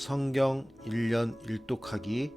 성경 1년 1독하기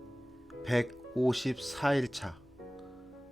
154일차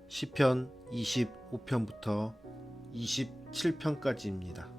시편 25편부터 27편까지입니다.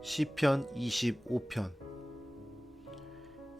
시편 25편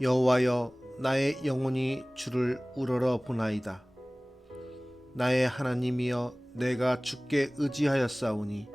여호와여 나의 영혼이 주를 우러러 보나이다. 나의 하나님이여 내가 주께 의지하였사오니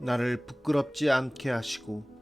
나를 부끄럽지 않게 하시고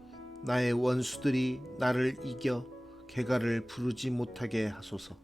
나의 원수들이 나를 이겨 개가를 부르지 못하게 하소서.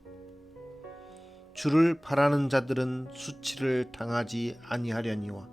주를 바라는 자들은 수치를 당하지 아니하려니와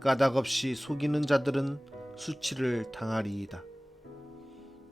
까닭없이 속이는 자들은 수치를 당하리이다.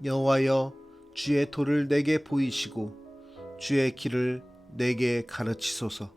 여호와여 주의 도를 내게 보이시고 주의 길을 내게 가르치소서.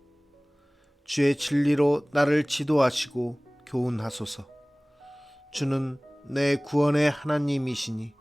주의 진리로 나를 지도하시고 교훈하소서. 주는 내 구원의 하나님이시니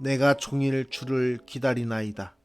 내가 종일 주를 기다리나이다.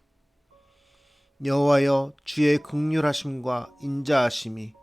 여호와여 주의 극률하심과 인자하심이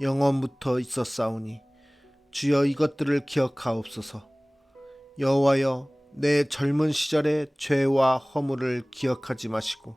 영원부터 있었사오니 주여 이것들을 기억하옵소서. 여호와여 내 젊은 시절의 죄와 허물을 기억하지 마시고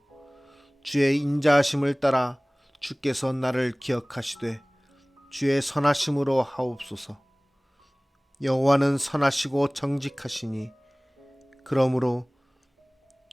주의 인자하심을 따라 주께서 나를 기억하시되 주의 선하심으로 하옵소서. 여호와는 선하시고 정직하시니 그러므로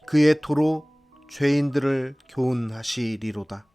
그의 도로 죄인들을 교훈하시리로다.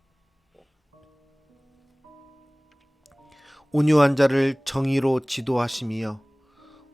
온유한 자를 정의로 지도하심이여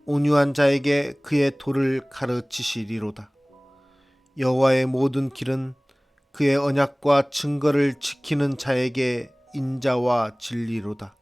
온유한 자에게 그의 도를 가르치시리로다. 여호와의 모든 길은 그의 언약과 증거를 지키는 자에게 인자와 진리로다.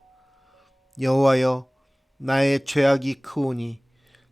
여호와여 나의 죄악이 크오니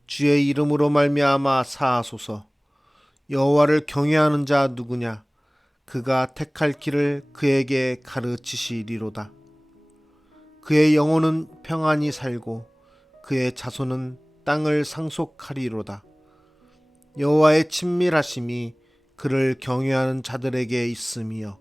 주의 이름으로 말미암아 사하소서. 여호와를 경외하는 자 누구냐? 그가 택할 길을 그에게 가르치시리로다. 그의 영혼은 평안히 살고 그의 자손은 땅을 상속하리로다. 여호와의 친밀하심이 그를 경외하는 자들에게 있음이여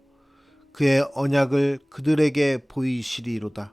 그의 언약을 그들에게 보이시리로다.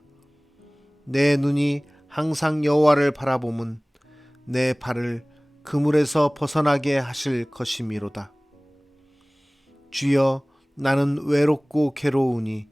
내 눈이 항상 여호와를 바라보면 내 발을 그물에서 벗어나게 하실 것이미로다. 주여 나는 외롭고 괴로우니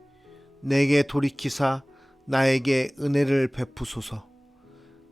내게 돌이키사 나에게 은혜를 베푸소서.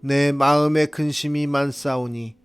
내 마음의 근심이 많사오니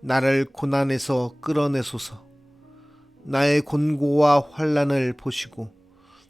나를 고난에서 끌어내소서. 나의 곤고와 환란을 보시고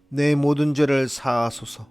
내 모든 죄를 사하소서.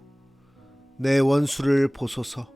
내 원수를 보소서.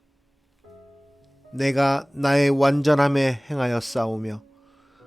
내가 나의 완전함에 행하여 싸우며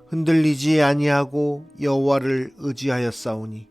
흔들리지 아니하고 여호와를 의지하여 싸우니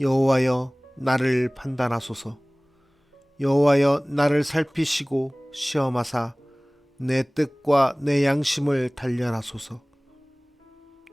여호와여 나를 판단하소서. 여호와여 나를 살피시고 시험하사 내 뜻과 내 양심을 단련하소서.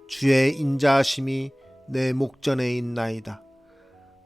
주의 인자하심이 내 목전에 있나이다.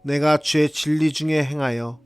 내가 주의 진리 중에 행하여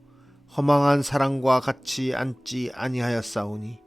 허망한 사랑과 같이 앉지 아니하였사오니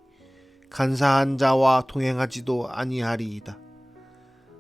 간사한 자와 동행하지도 아니하리이다.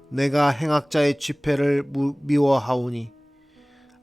내가 행악자의 집회를 미워하오니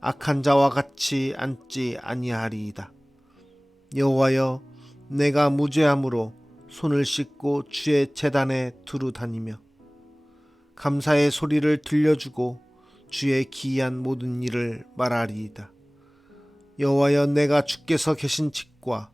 악한 자와 같이 앉지 아니하리이다. 여호와여 내가 무죄함으로 손을 씻고 주의 재단에 두루 다니며 감사의 소리를 들려주고 주의 기이한 모든 일을 말하리이다. 여호와여 내가 주께서 계신 집과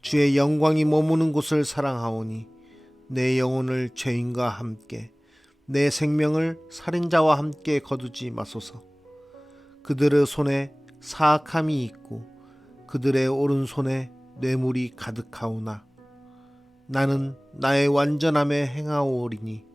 주의 영광이 머무는 곳을 사랑하오니 내 영혼을 죄인과 함께 내 생명을 살인자와 함께 거두지 마소서. 그들의 손에 사악함이 있고 그들의 오른손에 뇌물이 가득하오나 나는 나의 완전함에 행하오리니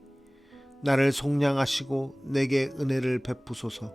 나를 속량하시고 내게 은혜를 베푸소서.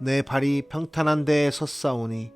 내 발이 평탄한 데에 섰사오니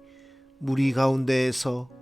무리 가운데에서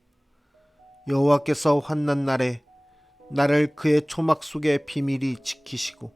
여호와께서 환난 날에 나를 그의 초막 속에 비밀히 지키시고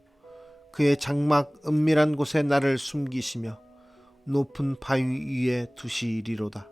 그의 장막 은밀한 곳에 나를 숨기시며 높은 바위 위에 두시리로다.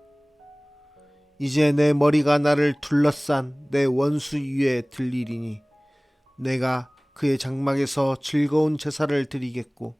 이제 내 머리가 나를 둘러싼 내 원수 위에 들리리니 내가 그의 장막에서 즐거운 제사를 드리겠고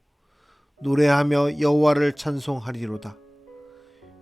노래하며 여호와를 찬송하리로다.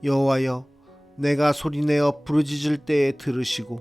여호와여 내가 소리내어 부르짖을 때에 들으시고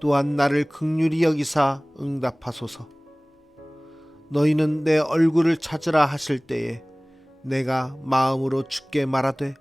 또한 나를 극률히 여기사 응답하소서. 너희는 내 얼굴을 찾으라 하실 때에 내가 마음으로 주께 말하되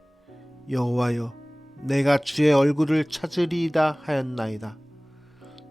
여호와여 내가 주의 얼굴을 찾으리이다 하였나이다.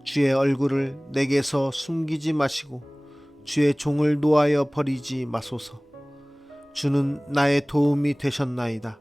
주의 얼굴을 내게서 숨기지 마시고 주의 종을 놓아여 버리지 마소서. 주는 나의 도움이 되셨나이다.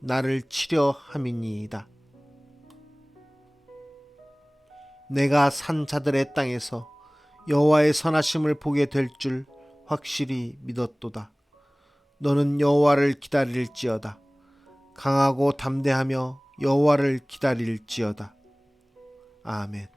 나를 치려 함이니이다. 내가 산 자들의 땅에서 여호와의 선하심을 보게 될 줄 확실히 믿었도다. 너는 여호와를 기다릴지어다. 강하고 담대하며 여호와를 기다릴지어다. 아멘.